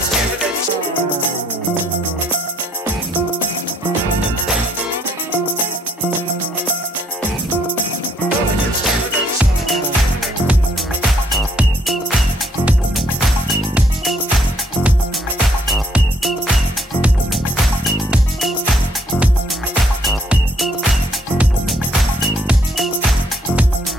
Let's.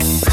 Música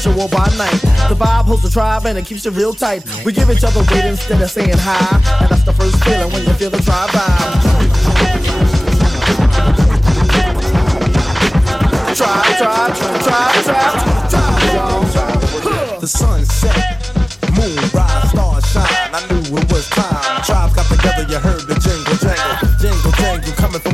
sensual by night. The vibe holds the tribe and it keeps it real tight. We give each other weight instead of saying hi. And that's the first feeling when you feel the tribe vibe.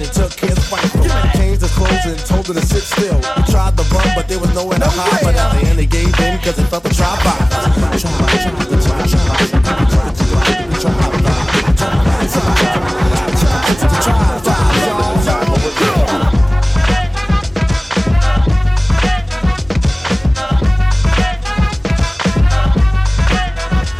and took his rifle. Changed his clothes and told him to sit still. He tried to run, but there was nowhere to hide. But at the end, they gave in because they felt the drive by.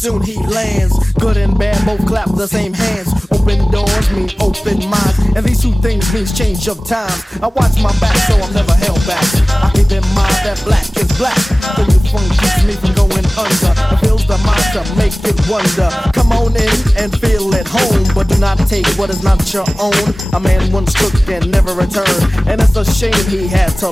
soon he lands. Good and bad both clap the same hands. Open doors mean open minds, and these two things means change of times. I watch my back so I'm never held back. I keep in mind that black is black, so you fun keeps me from going under. It fills the mind to make it wonder. Come on in and feel at home, but do not take what is not your own. A man once took and never returned, and it's a shame he had to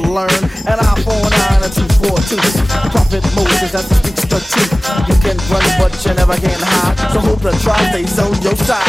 learn. And I four nine and two four two, Prophet Moses, that's the speech you can run, but you never can hide. So hope the tribe stays on your side.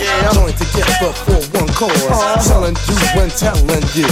Yeah. Join together for one cause. Uh-huh. Telling you and telling you.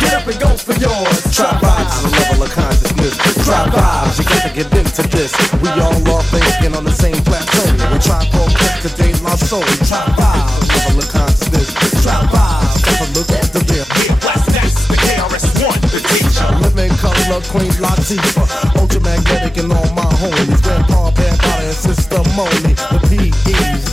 Get up and go for yours. Tribe vibes is a level of consciousness. Tribe vibes, you got to get into this. We all are thinking on the same plateau. We try for today, my soul. Tribe vibes, level of consciousness. Vibes, have a look at the real. That's the KRS-One, the teacher. Living color, Queen Latifah. Ultramagnetic and all my homies. Grandpa, Bad and Sister Moni. The PEs,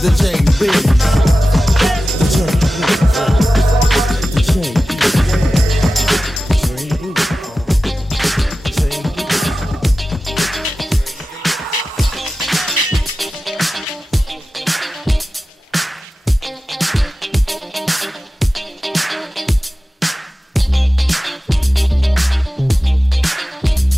the JBs.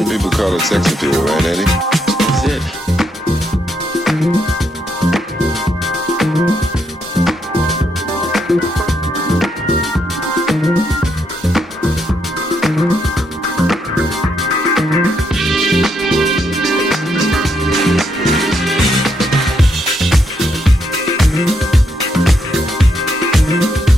Some people call it sex appeal, right, Eddie? That's it.